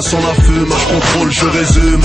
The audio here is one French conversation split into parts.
sans la fume, je contrôle, je résume.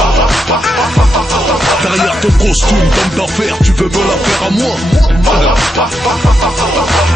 Derrière ton costume d'homme d'affaires, tu veux me la faire à moi.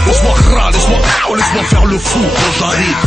Laisse-moi râler, laisse-moi laisse-moi faire le fou quand j'arrive.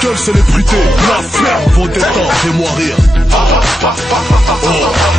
Quelle célébrité, la ferme, vos détentes, fais-moi rire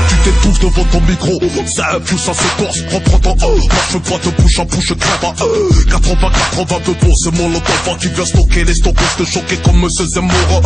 tu t'étouffes devant ton micro, ça plus ça s'écorce, reprends ton oh, marche pas te bouche en bouche, crève à euh, 80, 80 peu pour c'est mon d'enfant qui vient stocker les stockos, te choquer comme Monsieur Zemmour,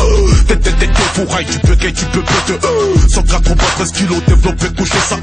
t'es, t'es, t'es, t'es, tu peux gay, tu peux péter, euh, 193 kilos développé, couché ça,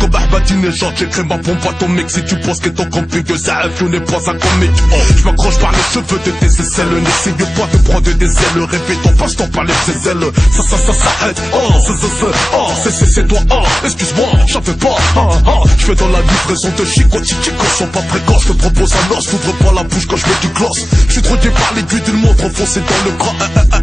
comme Ahmadinejad, j'écris ma pompe à ton mec, si tu penses que ton camping ça, tu n'es pas un comique, oh, je m'accroche par les cheveux de tes aisselles, n'essaye pas de prendre des ailes, répète ton passe-temps par les ailes, ça, ça, ça, s'arrête, oh, oh, c'est, c'est, c'est toi, oh, excuse-moi, j'en fais pas, ah, ah, je fais dans la livraison de chico, chico, sont pas précoce, je te propose un os, t'ouvres pas la bouche quand je mets du gloss, je suis drogué par l'aiguille d'une montre enfoncée dans le bras, ah, ah, ah,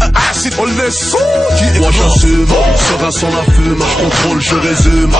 ah, ah, c'est on les qui Moi j'assume, serein sans la fume, je contrôle, je résume.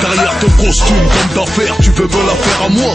Derrière ton costume d'homme d'affaires, tu veux me la faire à moi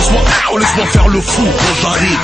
Laisse-moi laisse-moi faire le fou quand j'arrive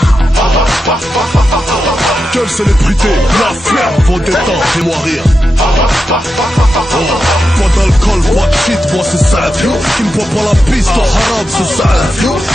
Quelle célébrité, la ferme, vos détentes, fais-moi rire Oh, Pas d'alcool, pas de shit, moi c'est ça, vieux Qui ne boit pas la piste, en haram, c'est ça,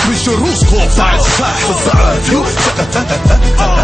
Monsieur Rousseau, ça, c'est ça, vieux C'est ça,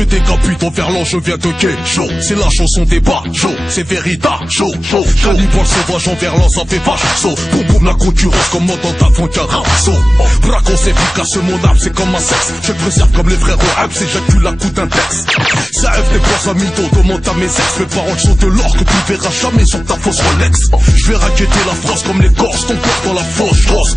Je décapite en verlan, je viens de chaud C'est la chanson des chaud C'est véritable, chaud, chaud Cannibale sauvage en verlan, ça fait vache, saut Boum boum, la concurrence commande avant qu'un saut Bracos efficace, mon âme, c'est comme un sexe. Je préserve comme les frères au rap, c'est j'accule la coup d'un texte. Ça rêve des poissons à mytho, demande à mes ex. Mes paroles sont de l'or que tu verras jamais sur ta fausse Rolex. Je vais raqueter la France comme les Corses, ton corps dans la fosse. Grosse,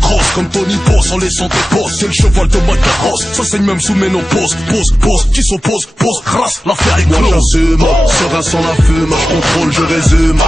grosse, comme Tony Boss en laissant tes postes C'est le cheval de ma carrosse, ça saigne même sous mes pose, pose, pose, qui s'oppose, pose, grâce, l'affaire est close serein sans la fume, je contrôle, je résume.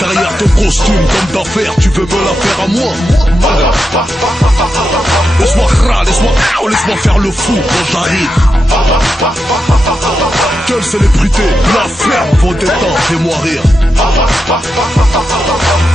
Derrière ton costume d'homme d'affaires, tu veux me la faire à moi. Laisse-moi râler, laisse-moi laisse-moi faire le fou quand j'arrive Célébrité, la ferme, vos détentes, fais-moi rire.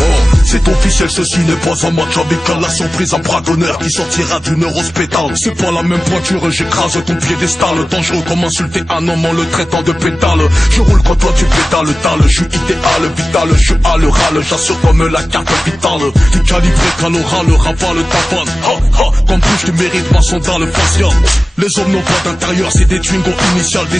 Oh, c'est officiel, ceci n'est pas un match amical La surprise en bras d'honneur qui sortira d'une rose pétale. C'est pas la même pointure, j'écrase ton piédestal. Dangereux comme insulter un homme en le traitant de pétale. Je roule quand toi tu pétales, tale Je suis idéal, vital, je suis à le râle. J'assure comme la carte vitale. Tu calibré qu'à l'oral, ravale ta Ha ha, comme bouche tu mérites ma le facial. Les hommes n'ont pas d'intérieur, c'est des twingos initiales. Des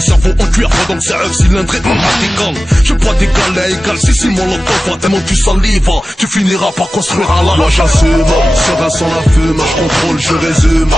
cerveaux en cuir, pendant que c'est un cylindré en radical Je pas d'égal à égal, si si mon loco tellement tu salives Tu finiras par construire un lame Moi j'assume, serein sans la fume, je contrôle, je résume.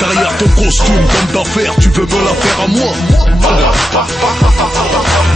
Derrière ton costume d'homme d'affaires, tu veux me la faire à moi.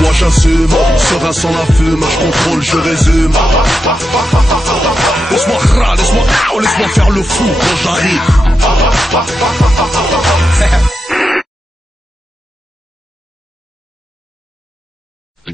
Moi j'assume, serein sans la fume, je contrôle, je résume. Laisse-moi laisse-moi laisse-moi faire le fou quand j'arrive Moi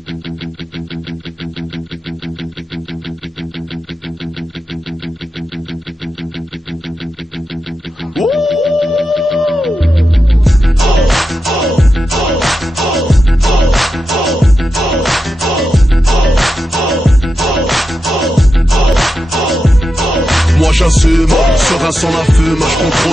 j'assume, serein sans la fume,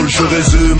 je je résume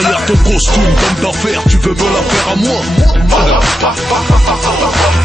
Derrière ton costume d'homme d'affaires, tu veux me la faire à moi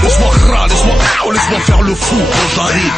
Laisse-moi laisse-moi laisse-moi faire le fou quand j'arrive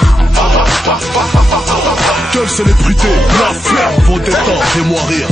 Célébrité, la ferme, vos détentes, fais-moi rire.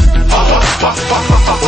Oh,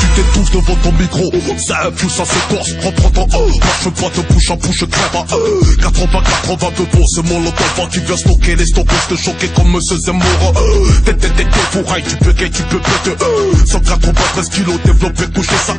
tu t'étouffes devant ton micro, ça plus ça s'écorce, reprends ton oh, marche pas te bouche en bouche, crève à euh, 80, 80 peu pour ce mon lot qui vient stocker les stockos, te choquer comme Monsieur Zemmour, euh, t'es, t'es, t'es, fourraille, tu peux gay, tu peux péter, euh, 193 kilos développé, couché ça,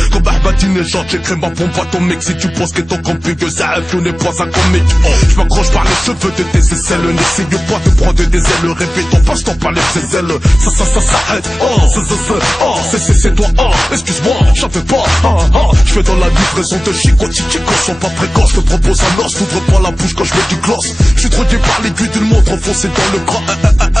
comme Ahmadinejad, j'écris ma pompe à ton mec, si tu penses que ton camping de ça, tu n'es pas un comique, oh, je m'accroche par les cheveux de tes aisselles, n'essaye pas de prendre des ailes, répète ton passe-temps par les ailes, ça, ça, ça, s'arrête, oh, c'est, c'est, c'est, oh, c'est, c'est, c'est toi, oh, excuse-moi, j'en fais pas, ah, ah, je fais dans la livraison de chico, chico, sont pas précoces, je te propose un os, t'ouvres pas la bouche quand je mets du gloss, je suis drogué par l'aiguille d'une montre enfoncée dans le bras, ah, ah,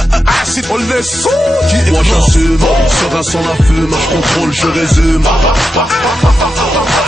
ah, c'est on sons qui Moi j'assume, serein sans la fume, je contrôle, je résume.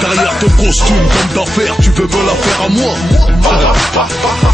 Derrière ton costume d'homme d'affaires, tu veux me la faire à moi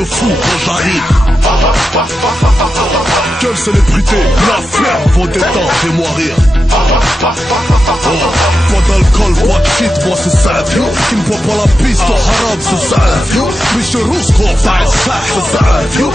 le fou quand j'arrive. Quelle célébrité, la fleur, vos détentes, fais-moi rire. Oh, pas d'alcool, pas de shit, moi c'est ça, vieux. Qui ne voit pas la piste, au haram, c'est ça, Rousseau, ça, c'est ça, vieux. C'est ça, vieux.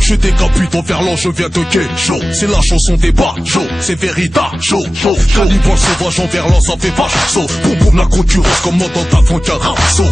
Je décapite en verlan, je viens de chaud C'est la chanson des Jo, c'est véritable, chaud, chaud. Cannibale sauvage en verlan, ça fait vache, saut. Boum boum, la concurrence comme dans ta fond saut.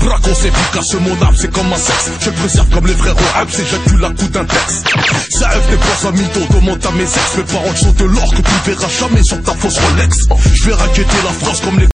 Bracon, c'est efficace, mon âme, c'est comme un sexe. Je préserve comme les frères au c'est j'accule la coup d'un texte. Ça rêve des poisses à mytho, demande à mes ex. Mes paroles sont de l'or que tu verras jamais sur ta fausse Rolex. Je vais raqueter la France comme les